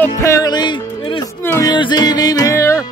Apparently it is New Year's Eve Eve here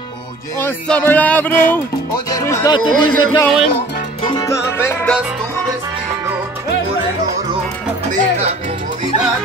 on Summer Avenue. We've got the music going. Nunca vendas tu destino por el oro de la comodidad.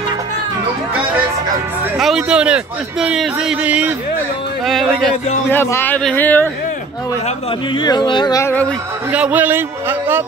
Nunca descanses. How we doing here? It's New Year's Eve Eve. Uh, we, got, we have Ivan here. Oh, we have the New Year. Right, right, right. We, we got Willie. Uh, up,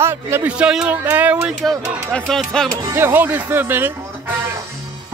up. Let me show you. There we go. That's what I'm talking about. Here, hold this for a minute.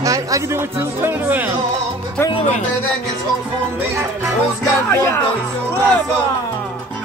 I, I can do it too. Turn it around. Turn it around. dejes confundir. Busca el fondo y su razón.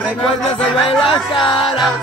Recuerda se ven las caras,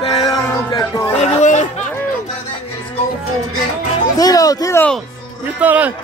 pero nunca el corazón. Willie. No te dejes confundir. Tito, Tito. You thought I...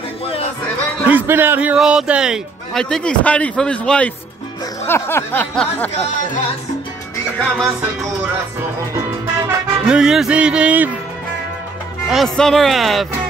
Recuerda se ven He's been out here all day. I think he's hiding from his wife. las caras y jamás el corazón. New Year's Eve Eve on Summer Ave.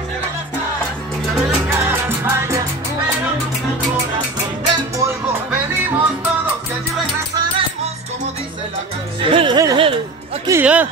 derrite si le das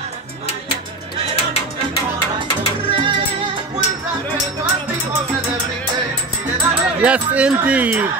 Yes, indeed.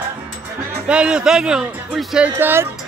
Thank you, thank you. Appreciate that.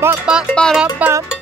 Ba, ba, ba, ba.